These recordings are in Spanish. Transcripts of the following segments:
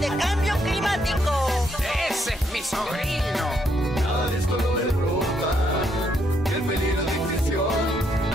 de cambio climático. ¡Ese es mi sobrino! Nada de esto no me preocupa. El peligro de extinción.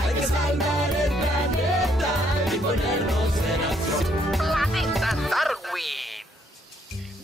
Hay que salvar el planeta y ponernos en acción. ¡Planeta Darwin!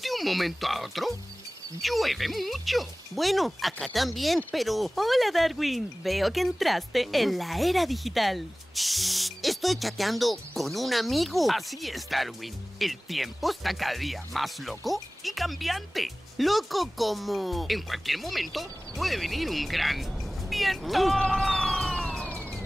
De un momento a otro, llueve mucho. Bueno, acá también, pero... Hola Darwin, veo que entraste en la era digital. Shh, estoy chateando con un amigo. Así es, Darwin. El tiempo está cada día más loco y cambiante. Loco como... En cualquier momento puede venir un gran viento.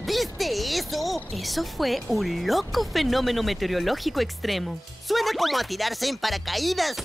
¿Viste eso? Eso fue un loco fenómeno meteorológico extremo. Suena como a tirarse en paracaídas.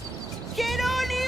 ¡Jerónimo!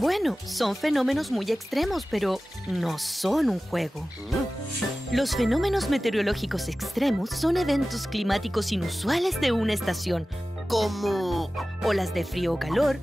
Bueno, son fenómenos muy extremos, pero no son un juego. Los fenómenos meteorológicos extremos son eventos climáticos inusuales de una estación, Como... olas de frío o calor,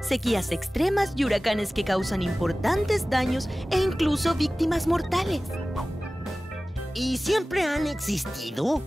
sequías extremas y huracanes que causan importantes daños e incluso víctimas mortales. ¿Y siempre han existido?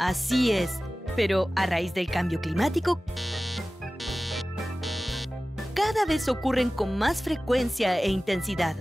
Así es, pero a raíz del cambio climático, cada vez ocurren con más frecuencia e intensidad.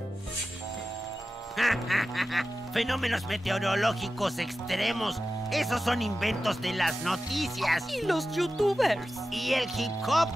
Fenómenos meteorológicos extremos. Esos son inventos de las noticias. Y los youtubers Y el hip hop.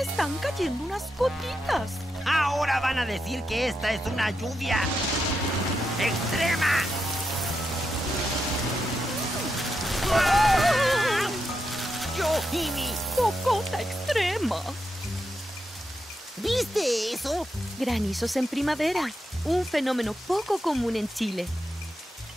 están cayendo unas gotitas. Ahora van a decir que esta es una lluvia extrema. Yo y mi Cocota extrema. ¿Viste eso? Granizos en primavera, un fenómeno poco común en Chile.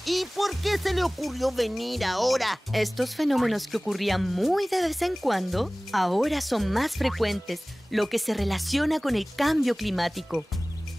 ¿Y por qué se le ocurrió venir ahora? Estos fenómenos que ocurrían muy de vez en cuando, ahora son más frecuentes, lo que se relaciona con el cambio climático.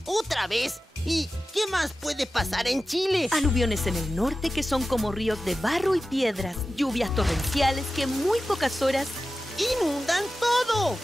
¿Otra vez? ¿Y qué más puede pasar en Chile? Aluviones en el norte que son como ríos de barro y piedras, lluvias torrenciales que en muy pocas horas, ¡Inundan todo!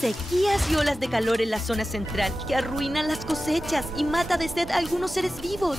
Sequías y olas de calor en la zona central que arruinan las cosechas y mata de sed a algunos seres vivos.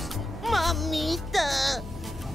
¡Mamita!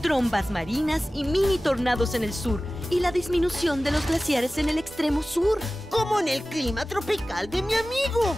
trombas marinas y mini tornados en el sur y la disminución de los glaciares en el extremo sur. Como en el clima tropical de mi amigo.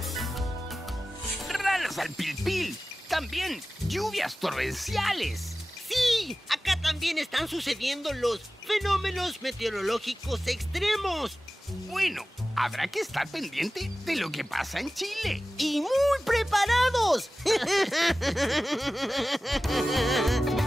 Ranas al pilpil. También lluvias torrenciales. Sí, acá también están sucediendo los fenómenos meteorológicos extremos. Bueno, habrá que estar pendiente de lo que pasa en Chile. Y muy preparados.